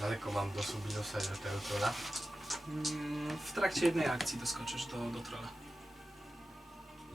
Daleko mam do Subilusa i do tego trolla. Mm, W trakcie jednej akcji doskoczysz do, do trolla.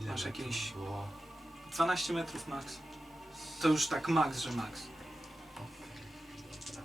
Ile Masz metrów jakieś- Było... 12 metrów max. To już tak max, że max. Okej, dobra.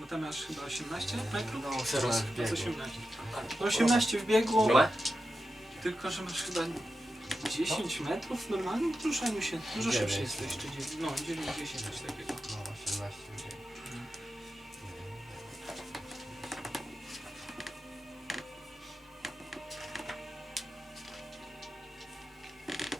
Bo tam masz chyba 18 metrów? No, w biegu. 18. To 18 w biegu, Dobra. tylko że masz chyba 10 metrów w normalnym poruszaniu się. Dużo Dziewięć. szybciej jesteś, czy 9, no 9, 10, coś takiego. No, 18 w biegu.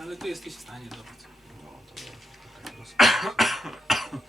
Ale tu jesteś w stanie dobiec. No, to może tak rozpocząć.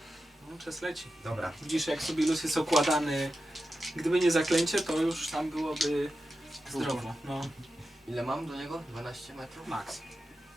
No czas leci. Dobra. Widzisz jak sobie luz jest okładany. Gdyby nie zaklęcie, to już tam byłoby zdrowo. No, Ile mam do niego? 12 metrów? max.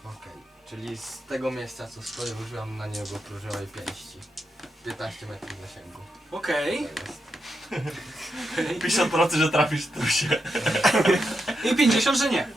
Okej. Czyli z tego miejsca co stoję użyłam na niego próżniowej pięści. 15 metrów zasięgu. Okej. To jest. okej. 50% że trafisz tu się. I 50, że nie.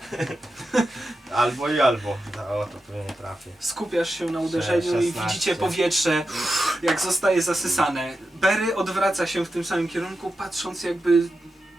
Albo i albo. O, to pewnie nie trafię. Skupiasz się na uderzeniu i 16. widzicie powietrze, jak zostaje zasysane. Berry odwraca się w tym samym kierunku, patrząc jakby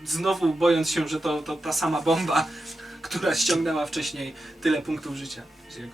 znowu bojąc się, że to, to ta sama bomba, która ściągnęła wcześniej tyle punktów życia z jego.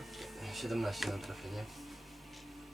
17 na trafienie.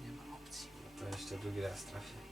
Nie ma opcji. No to jeszcze drugi raz trafię.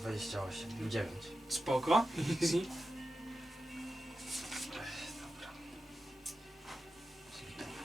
28. 9. Spoko. Easy.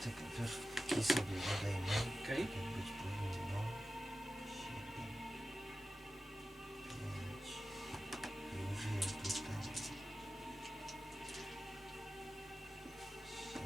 Czyli tak, czekaj, wieszki sobie odejmę. Okej. Tak jak być powinno. 7. 5. I użyję tutaj.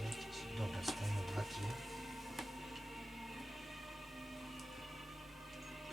6. Dobra, dwa kile.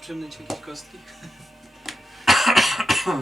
Czymny ci jakieś kostki? Tak,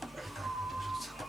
będę rzucał.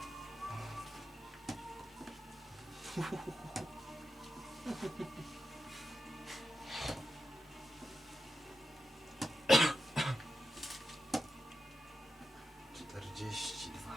Czterdzieści dwa.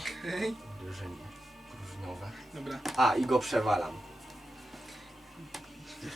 Okej. Uderzenie próżniowe. Dobra. A, i go przewalam.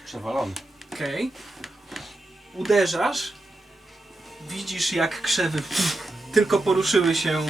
Przewalony. Okej. Uderzasz. Widzisz jak krzewy tylko poruszyły się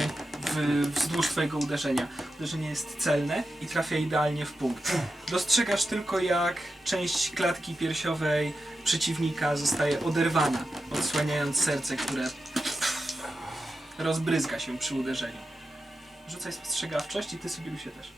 w, wzdłuż twojego uderzenia. Uderzenie jest celne i trafia idealnie w punkt. Dostrzegasz tylko jak część klatki piersiowej przeciwnika zostaje oderwana, odsłaniając serce, które rozbryzga się przy uderzeniu. Rzucaj spostrzegawczość i ty sobie się też.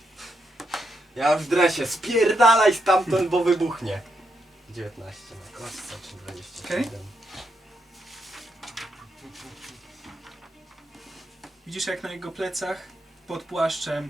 Ja w dresie, spierdalaj stamtąd, bo wybuchnie. 19 na kostce, czy 27. Okej. Widzisz jak na jego plecach pod płaszczem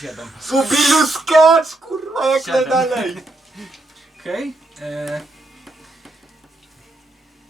7. Subilu skacz, kurwa, jak Siadam. najdalej. Okej. e,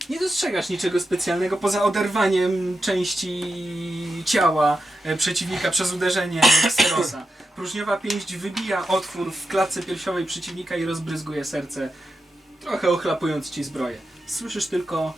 Nie dostrzegasz niczego specjalnego poza oderwaniem części ciała e, przeciwnika przez uderzenie Xerosa. Próżniowa pięść wybija otwór w klatce piersiowej przeciwnika i rozbryzguje serce, trochę ochlapując ci zbroję. Słyszysz tylko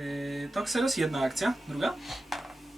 Yy, to Xeros jedna akcja, druga?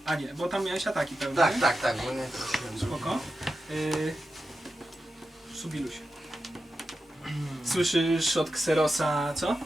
A nie, bo tam miałeś ataki pewnie. Tak, tak, tak, bo nie prosiłem Spoko. Yy, Subilusie. Słyszysz od Xerosa co?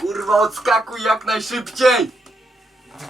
Kurwa, odskakuj jak najszybciej!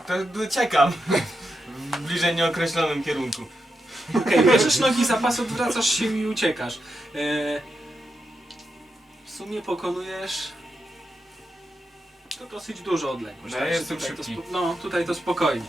To uciekam. W bliżej nieokreślonym kierunku. Okej, bierzesz nogi za pas, odwracasz się i uciekasz. Yy, w sumie pokonujesz to dosyć dużo odległość. No, ja jestem tutaj to szybki. No, tutaj to spokojnie.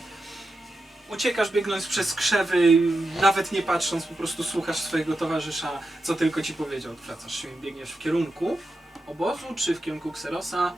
Uciekasz biegnąc przez krzewy, nawet nie patrząc, po prostu słuchasz swojego towarzysza, co tylko ci powiedział. Odwracasz się i biegniesz w kierunku obozu, czy w kierunku Xerosa?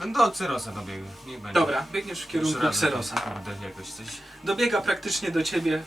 Będę od Cerosa dobiegł. Niech będzie. Dobra, biegniesz w kierunku raz Xerosa. Kurde, jakoś coś. Dobiega praktycznie do ciebie.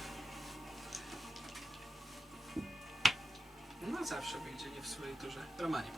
No zawsze będzie nie w swojej turze. Romanie.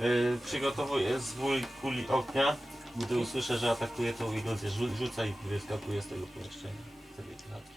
Yy, przygotowuję zwój kuli ognia. Gdy usłyszę, że atakuje tą iluzję, rzu- rzuca i wyskakuje z tego pomieszczenia. Z tej klatki.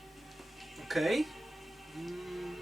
Okej. Mm,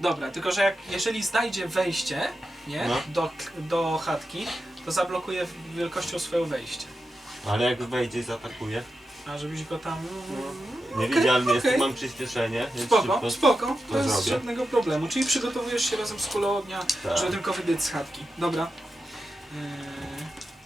Dobra, tylko że jak, jeżeli znajdzie wejście, nie? No. Do, do chatki, to zablokuje wielkością swoje wejście. Ale jak wejdzie i zaatakuje, A żebyś go tam... Niewidzialny jest, okej. mam przyspieszenie, więc Spoko, szybko. spoko, to bez zrobię. żadnego problemu. Czyli przygotowujesz się razem z kulą ognia, Tak. żeby tylko wybiec z chatki. Dobra.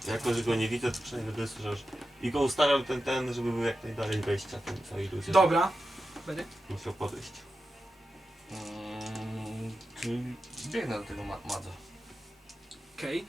Yy, Jako, że go nie widzę, to przynajmniej będę słyszał. że- I go ustawiam ten, ten, żeby był jak najdalej wejścia, ten całej iluzji. dobra. Będzie? Musiał podejść. Mm, Czyli biegnę do tego ma madza. Okej.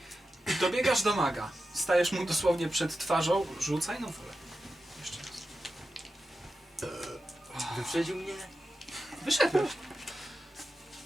Dobiegasz do maga. Stajesz mu dosłownie przed twarzą. Rzucaj no wolę. Wyprzedził mnie. Wyszedłeś.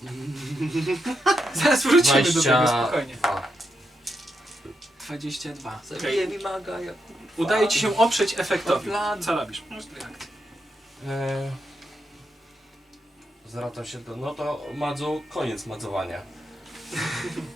Zaraz wrócimy do tego, 20. spokojnie. A, 22. Zabije mi maga, jak Udaje ci się oprzeć efektowi. Plan. Co robisz? E, zwracam się do... No to madzu, koniec madzowania.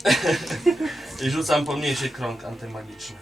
I rzucam pomniejszy krąg antymagiczny.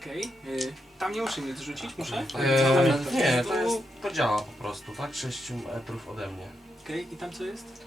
Okej. Yy, tam nie muszę nic rzucić, muszę? E, nie, działa po prostu, tak? 6 metrów ode mnie. Okej, i tam co jest?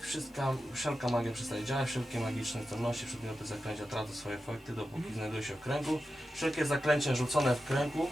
Wszystka, wszelka magia przestaje działać, wszelkie magiczne zdolności, przedmioty zaklęcia tracą swoje efekty, dopóki Mhm. znajdują się w kręgu. Wszelkie zaklęcia rzucone w kręgu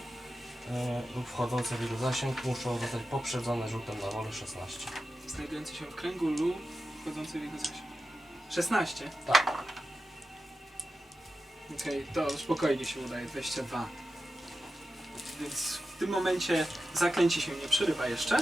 e, lub wchodzące w jego zasięg muszą zostać poprzedzone rzutem na wolę 16. Znajdujący się w kręgu lub wchodzący w jego zasięg. 16? Tak. Okej, to spokojnie się udaje, 22. Więc tym momencie zaklęcie się nie przerywa jeszcze.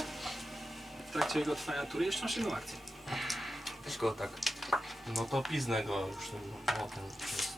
W trakcie jego trwania tury jeszcze masz jedną akcję. Weź go tak. No to piznę go już tym młotem przez...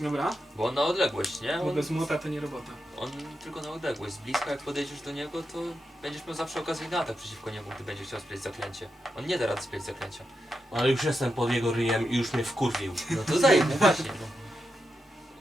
Dobra, Bo on na odległość, nie? bo On, bez młota to nie robota. on tylko na odległość. Z bliska jak podejdziesz do niego, to będziesz miał zawsze okazyjny atak przeciwko niemu, gdy będziesz chciał spiąć zaklęcie. On nie da rady spiąć zaklęcia. Ale już jestem pod jego ryjem i już mnie wkurwił. No to daj mu właśnie.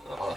No. O,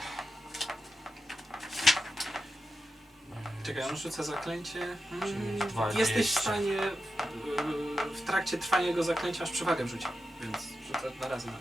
Czekaj, on rzuca zaklęcie. Mm, 20. Jesteś w stanie yy, w trakcie trwania jego zaklęcia aż przewagę rzucić, więc rzucę dwa razy na.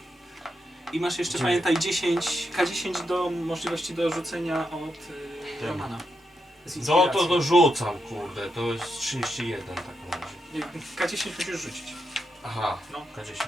I masz jeszcze, Dziewięć. pamiętaj, 10, K10 do możliwości do rzucenia od Tym. Romana. Z No to inspiracji. dorzucam, kurde, to jest 31 tak razie. Nie, K10 musisz rzucić. Aha, No. K10.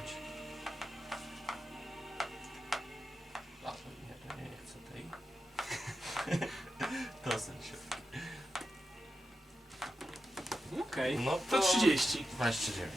Okej, No to 30. 29.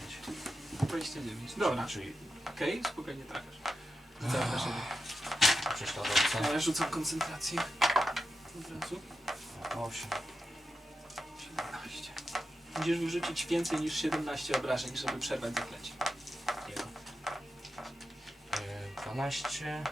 29. Dobra, Czyli okej, spokojnie trafiasz. Trafiasz jeden. prześladowca. Ale rzucam koncentrację. Od razu. 8. 17. Musisz wyrzucić więcej niż 17 obrażeń, żeby przerwać zaklęcie. Jego. e, 12.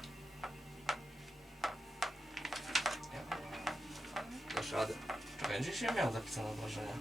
Dasz radę. Czekaj, gdzieś ja miałem zapisane obrażenia.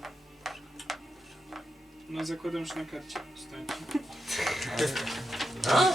No zakładam, że na karcie stoi.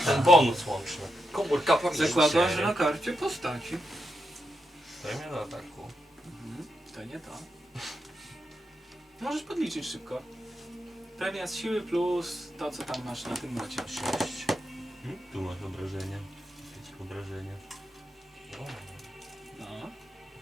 Ten bonus łączny. Komórka pamięci. Zakładasz, że na karcie postaci. To mnie do ataku. To nie to. Możesz podliczyć szybko. Premia z siły plus to, co tam masz na tym mocie. 6. Hmm? Tu masz obrażenia. Jakieś obrażenia. No, No.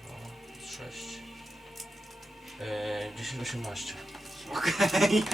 no, 6. E, 10, 18. Okej.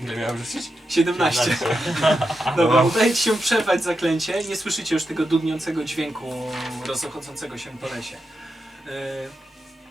Ile miałem rzucić? 17. Dobra, udaje ci się przerwać zaklęcie. Nie słyszycie już tego dudniącego dźwięku rozchodzącego się po lesie. Yy,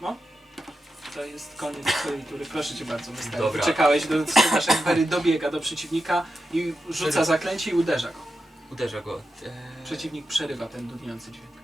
no. To jest koniec twojej tury. Proszę cię bardzo, Myster. Dobra. Wyczekałeś, do, nasz Berry dobiega do przeciwnika i rzuca zaklęcie i uderza go. Uderza go. Eee, Przeciwnik przerywa ten dudniący dźwięk.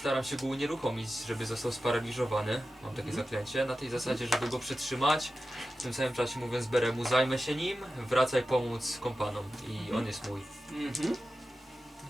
Staram się go unieruchomić, żeby został sparaliżowany. Mam takie zaklęcie. Na tej zasadzie, żeby go przytrzymać. W tym samym czasie mówiąc Beremu, zajmę się nim, wracaj pomóc kompanom. I on jest mój. Mhm.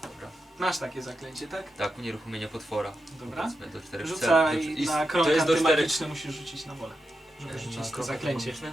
Dobra. Masz takie zaklęcie, tak? Tak, unieruchomienie potwora. Dobra. Powiedzmy do czterech cel- Rzucaj do- i- na krąg To jest do czterech... antymagiczny, musisz rzucić na wolę. Żeby Na rzucić to zaklęcie. antymagiczny?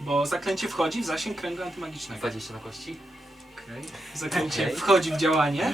Bo zaklęcie wchodzi w zasięg kręgu antymagicznego. 20 na kości. Zaklęcie Okej. wchodzi w działanie.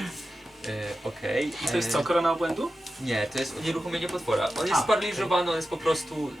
E, Okej. I to jest e, co, korona obłędu? Nie, to jest unieruchomienie potwora. On A, jest sparaliżowany, on jest po prostu...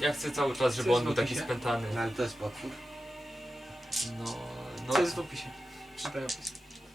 Ja chcę cały czas, żeby on był w taki opisie? spętany. No ale to jest potwór. No, no, Co jest w opisie? Czytaj opis.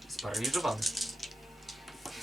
sparaliżowany.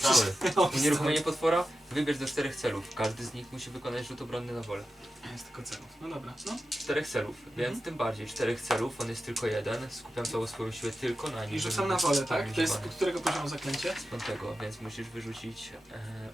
Cały. Unieruchomienie potwora, wybierz do czterech celów. Każdy z nich musi wykonać rzut obronny na wolę. Jest tylko celów. No dobra, no. Czterech celów, więc Mhm. tym bardziej czterech celów, on jest tylko jeden. Skupiam całą swoją siłę tylko na nim. I żeby rzucam na wolę, tak? To jest sparaliżowany. którego poziomu zaklęcie? Z piątego, więc musisz wyrzucić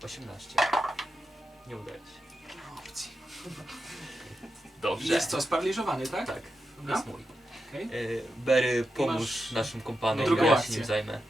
e, 18. Nie udaje się. Nie ma opcji. Dobrze. Jest co, sparaliżowany, tak? Tak, Dobra. jest mój. Okej. E, Berry, pomóż masz naszym kompanom, drugą ja się akcję. nim zajmę.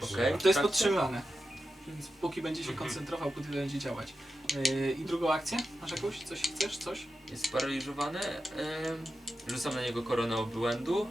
Okej. To jest Tak, podtrzymane. Więc póki będzie się Mhm. koncentrował, póki będzie działać. Yy, I drugą akcję? Masz jakąś? Coś chcesz? Coś? Jest sparaliżowany. em, rzucam na niego koronę obłędu,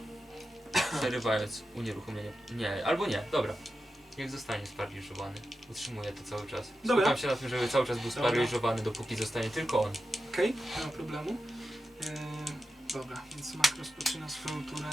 przerywając unieruchomienie. Nie, albo nie, dobra. Niech zostanie sparaliżowany. Utrzymuję to cały czas. Dobra. Skupiam się na tym, żeby cały czas był Dobra. sparaliżowany, dopóki zostanie tylko on. Okej, nie ma problemu. Yy, dobra, więc Mak rozpoczyna swoją turę.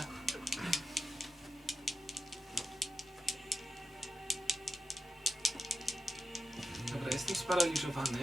Sparaliżowany.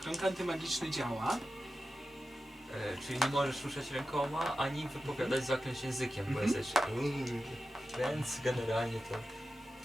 Krąg antymagiczny działa. E, czyli nie możesz ruszać rękoma, ani wypowiadać zaklęć językiem, bo Mhm. jesteś... Więc generalnie to...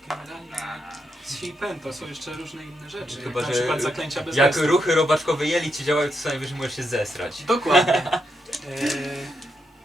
Generalnie z Hipen to są jeszcze różne inne rzeczy. Chyba, jak na że przykład zaklęcia bez Jak gestu. ruchy robaczkowe jeli ci działają, to co najwyżej możesz się zesrać. Dokładnie.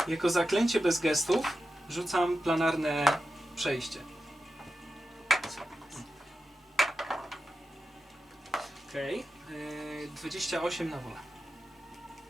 E, jako zaklęcie bez gestów rzucam planarne przejście. Okej. Okay. 28 na wolę.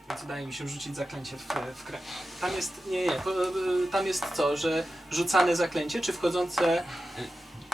Więc udaje mi się rzucić zaklęcie w, w krę. Tam jest. Nie, nie. e, Tam jest co, że rzucane zaklęcie, czy wchodzące.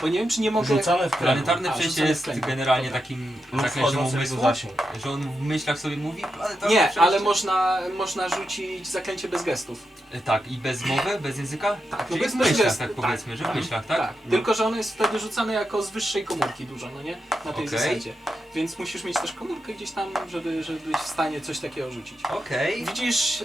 Bo nie wiem, czy nie mogę. Rzucane w kręgu. Planetarne A, przejście jest generalnie Dobra. takim Lub zaklęciem wchodzące w umysłu, zasięg. że on w myślach sobie mówi planetarne Nie, przejście. ale można, można rzucić zaklęcie bez gestów. E, Tak, i bez mowy, bez języka? Tak, Czyli bez- w bez myślach, gestu, tak tak, powiedzmy, że w tak, myślach, tak? Tak, tylko że ono jest wtedy rzucane jako z wyższej komórki dużo, no nie? Na tej Okej. zasadzie. Więc musisz mieć też komórkę gdzieś tam, żeby, żeby być w stanie coś takiego rzucić. Okej. Widzisz,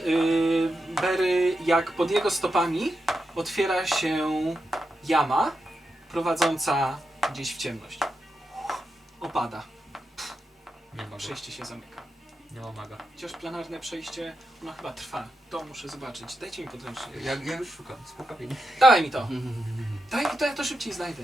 yy, Berry, jak pod jego stopami otwiera się jama prowadząca gdzieś w ciemność. Opada, Nie ma go. przejście się zamyka. Nie ma maga. Chociaż planarne przejście, ono chyba trwa. To muszę zobaczyć. Dajcie mi podręcznik. Ja, ja już szukam, spokojnie. Dawaj mi to. Daj mi to, ja to szybciej znajdę.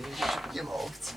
Nie ma opcji.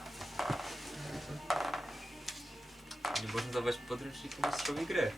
Nie można dawać podręczniku mistrzowi gry.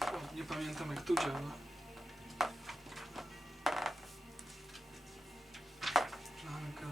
O, nie pamiętam jak tu działa. Planka.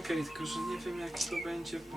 Okej, tylko że nie wiem jak to będzie po...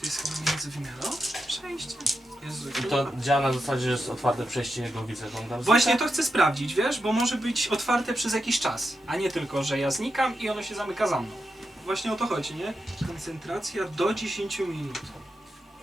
To jest chyba międzywymiarowe przejście? Jezu, I to działa na zasadzie, że jest otwarte przejście jego wicekonda. Właśnie to chcę sprawdzić, wiesz, bo może być otwarte przez jakiś czas, a nie tylko, że ja znikam i ono się zamyka za mną. Właśnie o to chodzi, nie? Koncentracja do 10 minut.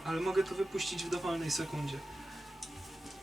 Ale mogę to wypuścić w dowolnej sekundzie.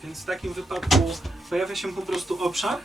Więc w takim wypadku pojawia się po prostu obszar,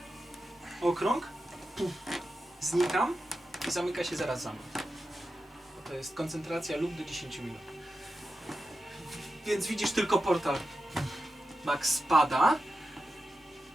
okrąg, puf, znikam i zamyka się zaraz za mną. To jest koncentracja lub do 10 minut. Więc widzisz tylko portal. Max spada,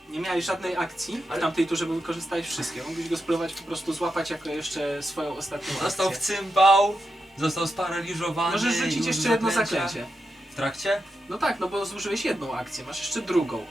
nie miałeś żadnej akcji w Ale- tamtej turze, bo wykorzystałeś wszystkie. Mógłbyś go spróbować po prostu złapać jako jeszcze swoją ostatnią Został w akcję. cymbał, został sparaliżowany. Możesz rzucić jeszcze jedno zaklęcia. zaklęcie. W trakcie? No tak, no bo zużyłeś jedną akcję, masz jeszcze drugą.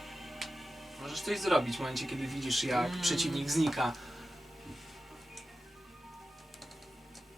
Możesz coś zrobić w momencie, kiedy widzisz jak Mm. przeciwnik znika.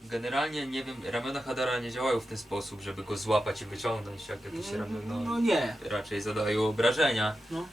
Generalnie nie wiem, ramiona Hadara nie działają w ten sposób, żeby go złapać i wyciągnąć, jak jakieś ramiona No nie, raczej zadają obrażenia. No.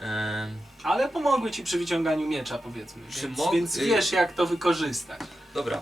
Em, ale pomogły ci przy wyciąganiu miecza powiedzmy, Czy więc, mog- więc y- wiesz jak to wykorzystać. dobra.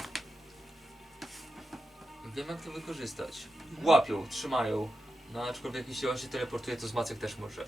Wiem jak to wykorzystać. Łapią, trzymają. No aczkolwiek jeśli on się teleportuje, to z Macek też może.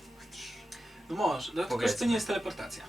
No może, no, tylko że to Powiedzmy. nie jest teleportacja.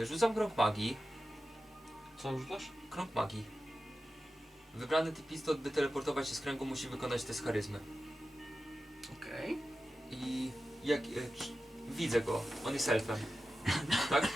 E, rzucam krąg magii. Co rzucasz? Krąg magii. Wybrany typ istot, by teleportować się z kręgu, musi wykonać test charyzmy. Okej. I jak. E, czy- widzę go, on jest elfem. tak?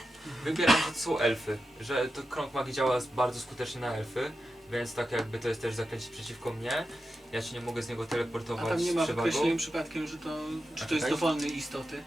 Wybieram, że to są elfy. Że to krąg magii działa bardzo skutecznie na elfy, więc tak jakby to jest też zaklęcie przeciwko mnie. Ja się nie mogę z niego A teleportować tam nie ma przewagą. przypadkiem, że to, czy to jest tutaj? dowolnej istoty?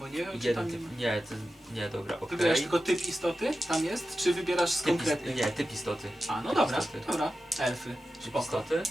Bo nie wiem, czy Jeden tam nie typ. Nie, to, nie, dobra, okej. Wybierasz tylko typ istoty, tam jest, czy wybierasz z Typ ist- konkretnych? Nie, typ istoty. A, no typ dobra, istoty. dobra. Elfy. Typ Spoko. istoty.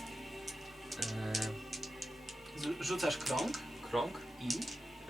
E, Z- Rzucasz krąg krąg. i...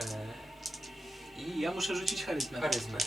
E, I ja muszę rzucić charyzmę. charyzmę.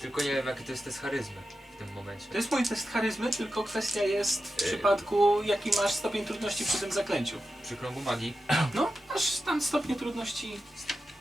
Tylko nie wiem, jaki to jest test charyzmy w tym momencie. To jest mój test charyzmy, tylko kwestia jest w Yy. przypadku, jaki masz stopień trudności przy tym zaklęciu. Przy krągu magii. No, masz masz tam stopnie trudności.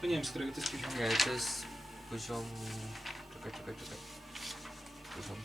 Bo nie wiem, z którego to jest poziom. Nie, to jest poziom... Czekaj, czekaj, czekaj. Poziom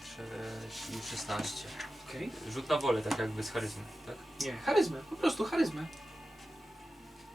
6 i 16. Okej. Rzut na wolę, tak jakby z charyzmy, tak? Nie, charyzmę, po prostu charyzmę.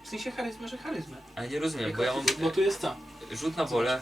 W sensie charyzmę, że charyzmę. Ale nie rozumiem, bo ja mam Bo tu jest co? rzut na wolę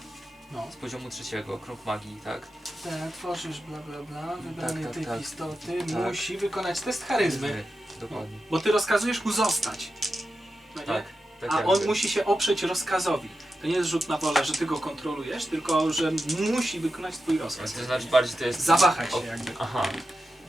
No. z poziomu trzeciego, krąg magii, tak? Tak, tworzysz bla bla bla, wybranie tak, tej tak. istoty Tak. musi wykonać test charyzmy. Dokładnie. Bo ty rozkazujesz mu zostać. No nie? Tak, tak A jakby. on musi się oprzeć rozkazowi. To nie jest rzut na wolę, że ty go kontrolujesz, tylko że musi wykonać twój rozkaz. To znaczy bardziej to jest... Zawahać się jakby. Aha.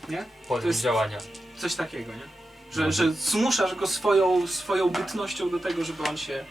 Nie? Podjąć To jest- działania. Coś takiego, nie? Że, że zmuszasz go swoją, swoją bytnością do tego, żeby on się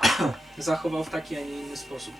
zachował w taki, a nie inny sposób.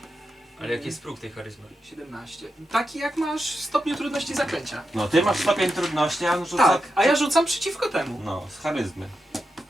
Ale jaki jest próg tej charyzmy? 17. Taki jak masz w stopniu trudności zaklęcia. No, ty masz stopień trudności, a on rzuca... Tak, a ja rzucam przeciwko temu. No, z charyzmy.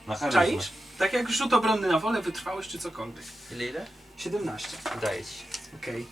Na charyzmę. Czaisz? Tak jak rzut obronny na wolę, wytrwałość czy cokolwiek. Ile, ile? 17. Udaje ci. Okej,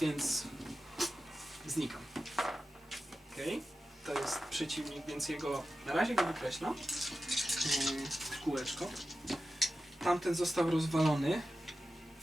więc znikam. Okej, to jest przeciwnik, więc jego na razie go wykreślam. W kółeczko. Tamten został rozwalony.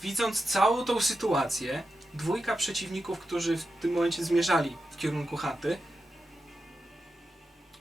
Widząc całą tą sytuację, dwójka przeciwników, którzy w tym momencie zmierzali w kierunku chaty,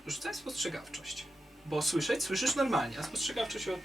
rzucaj spostrzegawczość. Bo słyszeć słyszysz normalnie, a spostrzegawczość od,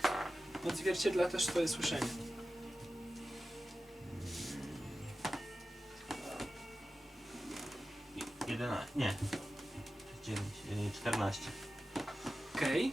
odzwierciedla też twoje słyszenie. Jedenaście. Nie. Dziewięć, y, czternaście. Okej.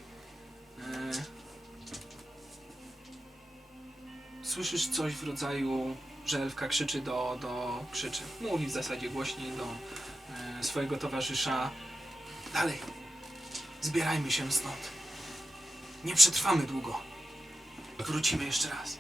E, Słyszysz coś w rodzaju, że elfka krzyczy do, do krzyczy. Mówi w zasadzie głośniej do e, swojego towarzysza. Dalej. Zbierajmy się stąd. Nie przetrwamy długo. Wrócimy jeszcze raz.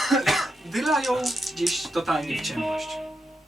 Dylają gdzieś totalnie w ciemność.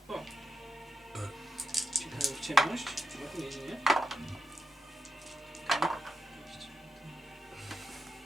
O. Ciekawe w ciemność. Nie, nie, nie. Okej.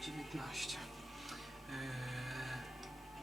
19. Eee,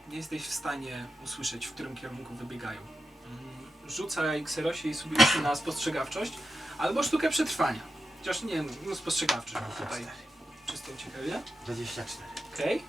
nie jesteś w stanie usłyszeć, w którym kierunku wybiegają. Mm, Rzucaj Xerosie i Subiusi na spostrzegawczość albo sztukę przetrwania. Chociaż nie, no spostrzegawczość bo tutaj czysto ciekawie. 24. Okej.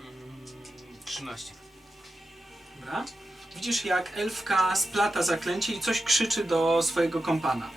Mm, 13. Dobra. Widzisz, jak elfka splata zaklęcie i coś krzyczy do swojego kompana.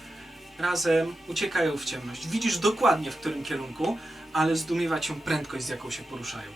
Razem uciekają w ciemność. Widzisz dokładnie w którym kierunku, ale zdumiewa cię prędkość, z jaką się poruszają.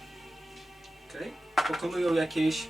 Okay. Pokonują jakieś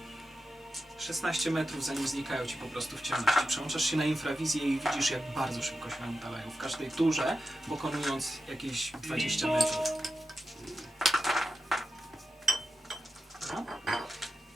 16 metrów, zanim znikają ci po prostu w ciemności. Przełączasz się na infrawizję i widzisz, jak bardzo szybko się oddalają. W każdej turze pokonując jakieś 20 metrów.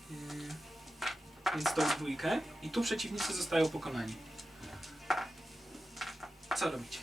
Yy, Więc tą dwójkę i tu przeciwnicy zostają pokonani. Co robicie?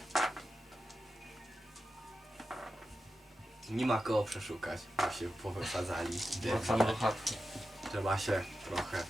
Nie ma kogo przeszukać, bo się powysadzali. Wracamy do chatki. Trzeba się trochę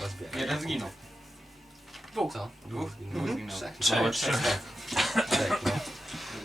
rozbierać. Jeden zginął. Dwóch. Co? Dwóch? Dwóch zginął. Trzech. Trzech. Trzech. Trzech, no.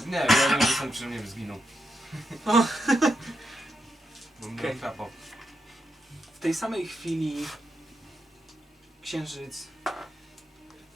Nie, ja wiem, że ten przy mnie zginął. Bo mnie Okej. okay. W tej samej chwili księżyc.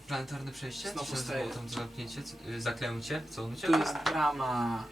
Planetarne przejście? Znowu staje. tam zamknięcie? C- y, Zaklęcie? Co on Tu jest brama.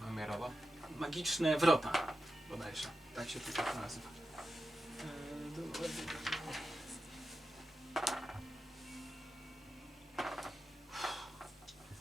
Wymiarowa. magiczne wrota. Bodajże. Tak się to tak nazywa.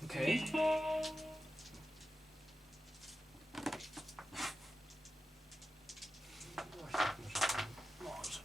Okej. Może.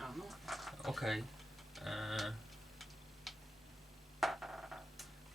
A no. Okej. Eee.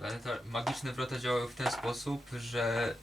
Planetar- Magiczne wrota działają w ten sposób, że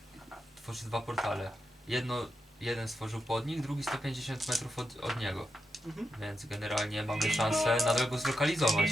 tworzy dwa portale. Jedno, jeden stworzył pod nich, drugi 150 metrów od, od niego. Mhm. Więc generalnie mamy szansę nadal go zlokalizować.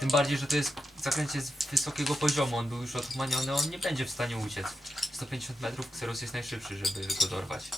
Tym bardziej, że to jest zaklęcie z wysokiego poziomu, on był już otumaniony, on nie będzie w stanie uciec. 150 metrów, Xeros jest najszybszy, żeby go dorwać.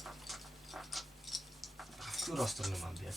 W którą stronę mam biec?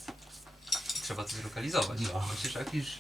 Trzeba to zlokalizować. No. Musisz jakiś...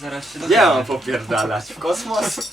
Zaraz się Nie dowiemy. mam popierdalać w kosmos.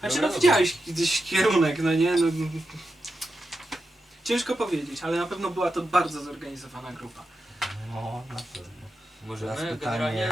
Znaczy, no widziałeś gdzieś kierunek, no nie? No, ciężko powiedzieć, ale na pewno była to bardzo zorganizowana grupa. No, na pewno. Możemy Teraz pytanie. generalnie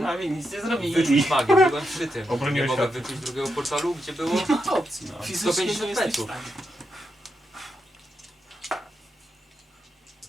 Nami nic nie zrobili. wyczuć magię, byłem przy tym. Nie Obroniłeś mogę świat. wyczuć drugiego portalu, gdzie było? Nie ma opcji. No. Fizycznie 150 nie jesteś w metrów. stanie.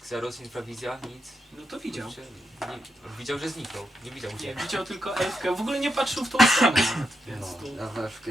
Xeros, infrawizja, nic. No to widział. Kurczę, Nie, widział, że zniknął. Nie widział Nie, gdzie. widział tylko elfkę. W ogóle nie patrzył w tą stronę nawet, więc No, tu...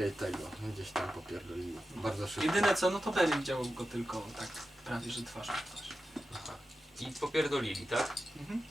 ja tego gdzieś tam popierdolili. Bardzo szybko. Jedyne co, no to Berry widział go tylko tak prawie, że twarz w twarz. Aha. I popierdolili, tak? Mhm.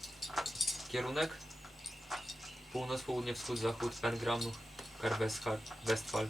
Kierunek? Północ, południe, wschód, zachód, Pengram, Karwesthal, Westfal.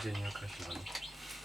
Gdzie nie określono.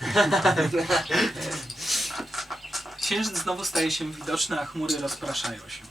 Księżyc znowu staje się widoczny, a chmury rozpraszają się.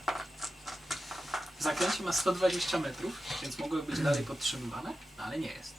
Zaklęcie ma 120 metrów, więc mogły być dalej podtrzymywane, no ale nie jest.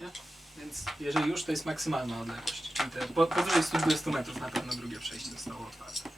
Nie? Więc jeżeli już, to jest maksymalna odległość. Czyli te po, powyżej 120 metrów na pewno drugie przejście zostało otwarte.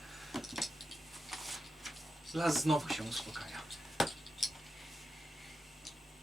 Las znowu się uspokaja.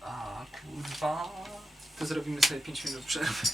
A kurwa. To zrobimy sobie 5 minut przerwy.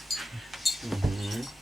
Mhm.